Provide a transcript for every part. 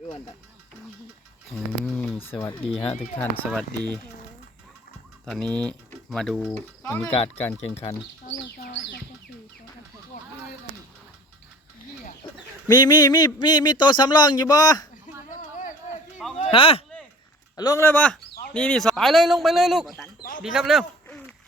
สวัสดีฮะทุกท่านสวัสดี ตอนนี้มาดูบรรยากาศการแข่งขัน มีมีมีมีมีโตะสำรองอยู่บ่ฮะลงเลยบ่นี่นี่สองไปเลยลงไปเลยลูก ดีครับเร็ว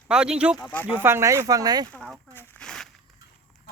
เป่ายิงชุบ อยู่ฝั่งไหนอยู่ฝั่งไหน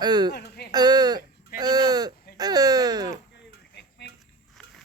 เออเออเออเออ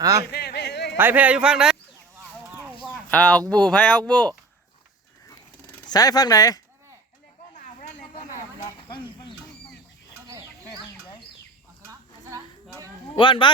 อาไปแพ้อยู่ฝั่งไหนเอาออกบูไปเอาอกบูใช้ฝั่งไหนอ้วนไป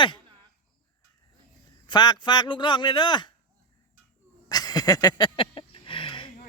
ฝากฝากลูกน้องเลยเด้อ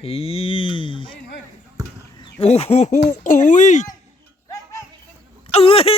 อีโอ้อุ้ยเอ้ย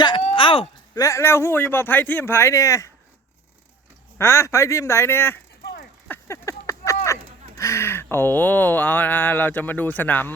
จะเอ้า แล้วแล้วหู้อยู่บ่ไผทีมไผเนี่ยฮะไผทีมไหนเนี่ยโอ้เอาอ่าเราจะมาดูสนาม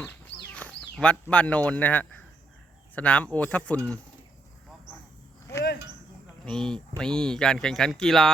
วัดบ้านโนนนะฮะสนามโอทัฟฟุนนี่นี่การแข่งขันกีฬา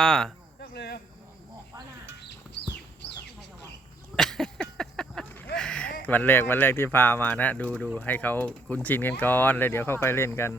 วันแรกวันแรกที่พามานะ ดูดูให้เขาคุ้นชินกันก่อน แล้วเดี๋ยวเขาค่อยเล่นกัน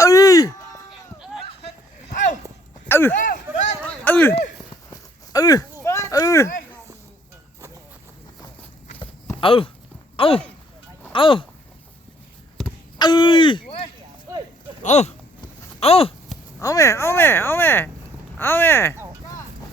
เอ้ยเออเออเออเออเอาเอาเอาเอ้ยเอาเอาเอาแม่เอาแม่เอาแม่เอาแม่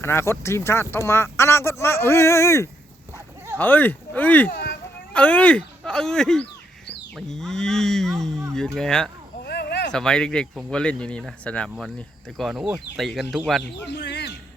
อนาคตทีมชาติต้องมาอนาคตมาเอ้ยเอ้ยเอ้ยเอ้ยเอ้ยไม่ยังไงฮะ สมัยเด็กๆ ผมก็เล่นอยู่นี่นะ สนามบอลนี่ แต่ก่อนโอ้เตะกันทุกวัน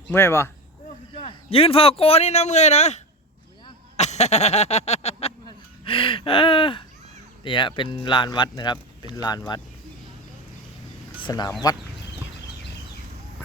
เมื่อยปะยืนเฝ้าโกนี่นะเมื่อยนะนี่ฮะเป็นลานวัดนะครับ เป็นลานวัด สนามวัด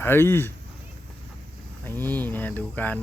เฮ้ย นี่เนี่ยดูการ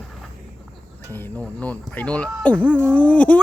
นี่นู่นนู่นไปนู่นแล้วโอ้โห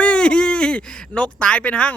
ยนกตายเป็นหั่ง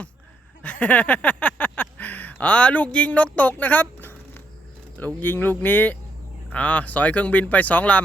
อ่าลูกยิงนกตกนะครับ ลูกยิงลูกนี้อ่าสอยเครื่องบินไปสองลำ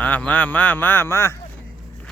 อ่ามามามามา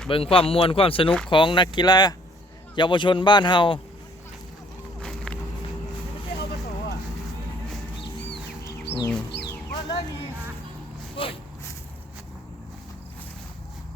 เบิ่งความมวลความสนุกของนักกีฬาเยาวชนบ้านเฮาอืม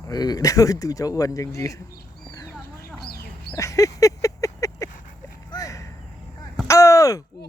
เออดูดูเจ้าอ้วนจังยีเออ โอ้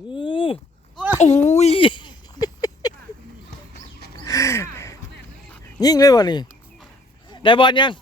โอ้ยยิงเลยบ่นี่ได้บอลยัง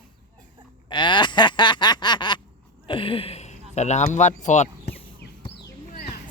สนามวัดฟอร์ด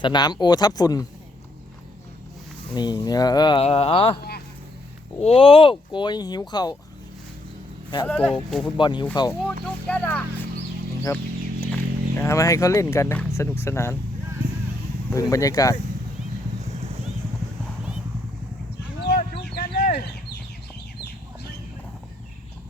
สนามโอทับฝุ่นนี่เนี่ยเออเออเออโอ้โกยหิวเข่าฮะโกโกฟุตบอลหิวเข่าครับนะมาให้เขาเล่นกันนะ สนุกสนาน บิ่งบรรยากาศ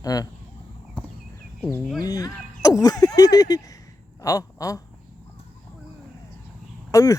เอออุ้ยอุ้ยเอาเอาเออ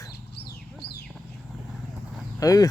เออ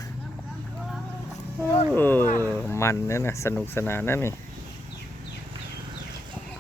เออมันนั่นนะสนุกสนานนั่นนี่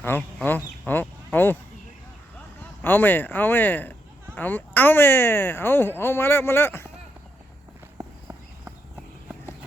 เอาเอาเอาเอาเอาแม่เอาแม่ เอาเอาแม่เอาเอามาแล้วมาแล้ว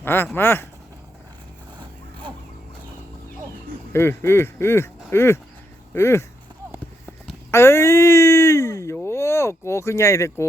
มามาเออเออเออเออเออเอ้ยโอ้โกคือใหญ่แต่โก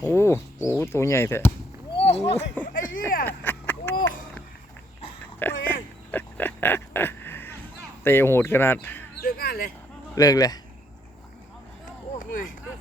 โอ้โกตัวใหญ่แต่โอ้ยไอ้เหี้ยโอ้เตะโหดขนาดเลิกงานเลยเลิกเลยโอ้เมื่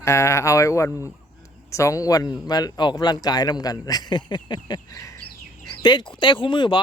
อ่าเอาไอ้อ้วนสองอ้วนมาออกกำลังกายนำกัน เตะเตะคู่มือบ่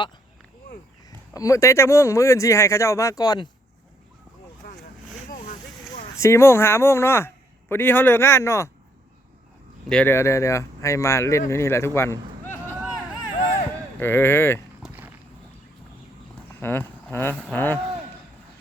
มือเตะจากโม่วงมืออื่นสิให้เขาเจ้ามาก่อนสี่โมงหาที่ดีกว่าสี่โมงหาโมงเนาะพอดีเขาเลิกงานเนาะเดี๋ยวเดี๋ยวเดี๋ยวเดี๋ยวให้มาเล่นอยู่นี่แหละทุกวันเฮ้ยฮะฮะฮะ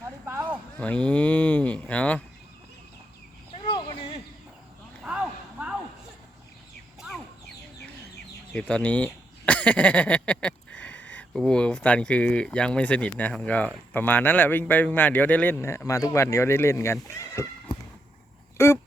ฮัลนี่เอา ไม่รู้กันนี่เอาเมา คือตอนนี้ บูตันคือยังไม่สนิทนะมันก็ประมาณนั้นแหละวิ่งไปวิ่งมาเดี๋ยวได้เล่นนะมาทุกวันเดี๋ยวได้เล่นกันอึ๊บ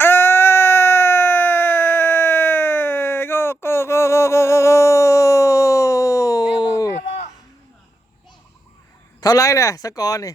เอ้ยโกโกโกโกโกโกโกเท่าไรแหละสกอร์นี่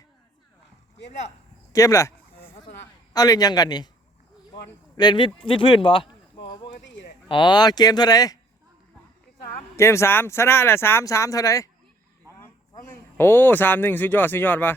กมแล้วเกมล่ะเออเขาชนะเอาเล่นยังกันนี่ บอลเล่นวิดวิดพื้นบ่ บอลปกติเลยอ๋อ เกมเท่าไหรที่สามเกมสามชนะแหละสามสามเท่าไหรสามสามหนึ่งโอ้สามหนึ่งสุดยอดสุดยอดว่ะ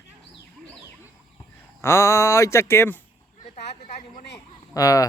เอาเอาเอาอีกจะเกม เตตาเตตาอยู่บนนี่เออ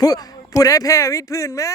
ผู้ผู้ใดแพ้วิดพื้นแม่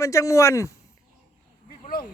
มันจังมวน บิดบอลลง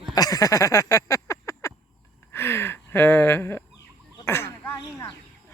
เออ กล้ายิงนะรอดขึ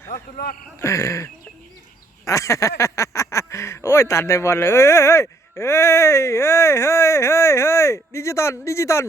้นรอด โอ้ยตัดในบอลเลยเฮ้ยเฮ้ยเฮ้ยเฮ้ยเฮ้ยเฮ้ยดิจิตอลดิจิตอล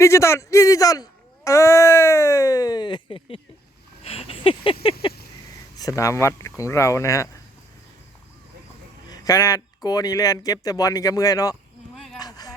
ดิจิตอลดิจิตอลเอ้ยสนามวัดของเรานะฮะขนาดโกนี่แลนเก็บแต่บอลนี่ก็เมื่อยเนาะไม่กันใจ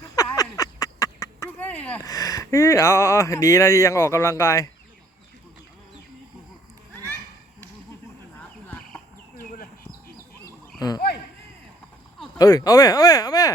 จุกตายเลยจุกได้เลยเอ้ยเอาเอาเอาดีนะที่ยังออกกำลังกาย เอ้ยเอาแม่เอาแม่เอาแม่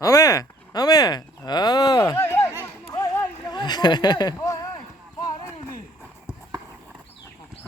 เอาแม่เอาแม่เออ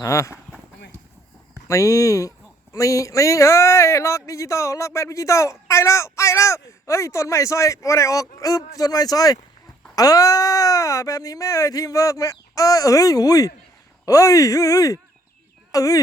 ฮะนี่นี่นี่เอ้ยล็อกดิจิตอลล็อกแบตดิจิตอลไปแล้วไปแล้วเอ้ยต้นไม้ซอยว่าได้ออกอึบต้นไม้ซอย เออแบบนี้แม่เอ้ยทีมเวิร์กแม่เออเฮ้ยอุ้ยเอ้ยเฮ้ยเอ้ย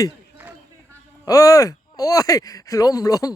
เอ้ย โอ้ยล้มล้ม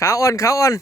ขาอ่อนขาอ่อน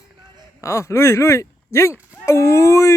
เอาลุยลุยยิงอุ้ย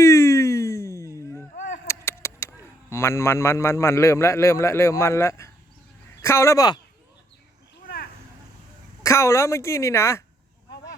มันมันมันมันมันเริ่มแล้วเริ่มแล้วเริ่มมันแล้วเข้าแล้วป่ะเข้าแล้วเมื่อกี้นี่นะเอาปะ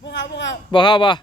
พวกเอาพวกเอาบอกเข้าป่ะ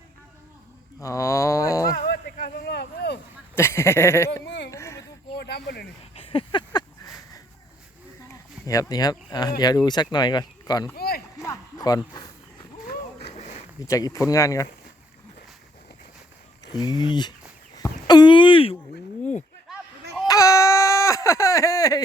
อ๋อเฮ้ยเฮ้ยแต่การต้องรอบกูเบิ่งมือมึงมือประตูโกดำไปเลยนี่ นี่ครับนี่ครับอะเดี๋ยวดูสักหน่อยก่อนก่อนเฮ้ยก่อนดูจากอีกผลงานกันอุ้ยเอ้ยโอ้โหเอ้ย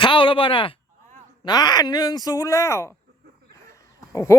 เข้าแล้วป่ะนะนานหนึ่งศูนย์แล้ว โอ้โห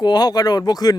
กลัวเขากระโดดบ่ขึ้น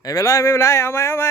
ไม่เป็นไรไม่เป็นไรเอาไหมเอาไหม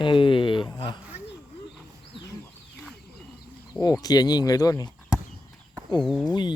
เออโอ้เคลียยิงเลยตัวยนี้โอ้ย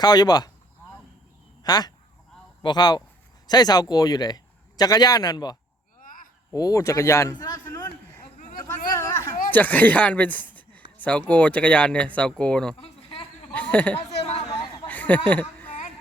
เข้าอยู่บ่ฮะบ่เข้าใช่ซาวโกอยู่ไหนจักรยานนั่นบ่โอ้จักรยานจักรยานเป็นซาวโกจักรยานเนี่ยซาวโกเนาะเอร์มาบอก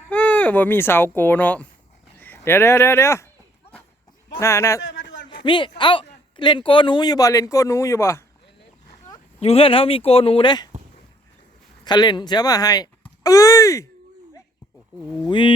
เออบ่มีซาวโกเนาะเดี๋ยวเดี๋ยวเดี๋ยว น่าน่ามีเอ้าเล่นโกหนูอยู่บ่เล่นโกหนูอยู่บ่อยู่เพื่อนเขามีโกหนูเด้คันเล่นเสียมาให้เอ้ยโอ้ย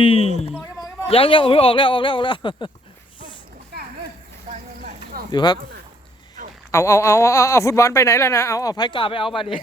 ยังยังโอ้ยออกแล้วออกแล้วออกแล้วดูครับ เอาเอาเอาเอาเอาฟุตบอลไปไหนแล้วนะเอาเอาไพ่กาไปเอาไปดิ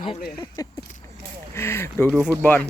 ดูดูฟุตบอล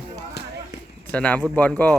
สนามฟุตบอลก็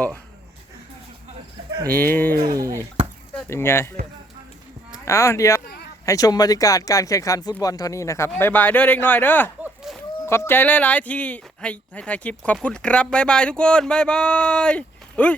นี่ เป็นไง เอาเดี๋ยวให้ชมบรรยากาศการแข่งขันฟุตบอลเท่านี้นะครับบายบายเด้อเด็กหน่อยเด้อขอบใจหลายๆที่ให้ให้ถ่ายคลิปขอบคุณครับบายบายทุกคนบายบายเอ้ย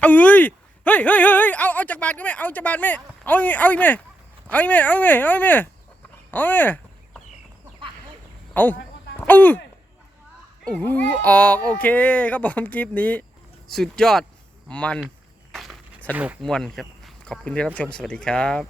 เอ้ยเฮ้ยเฮ้ยเฮ้ยเอาเอาจากบาทก็ไม่เอาจากบาทไม่เอาอีกเอาอีกไหมเอาอีกไหมเอาอีกไหมเอาอีกไหมเอาอีกไหมเอาเอโอ้โหออกโอเคครับผมคลิปนี้ สุดยอดมันสนุกมวนครับ ขอบคุณที่รับชมสวัสดีครับ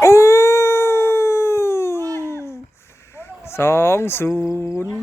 โอ้ สองศูนย์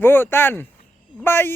โบตันบาย